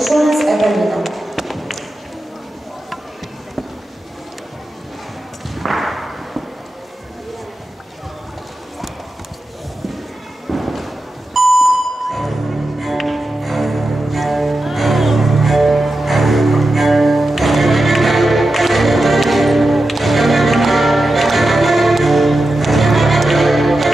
personas en realidad.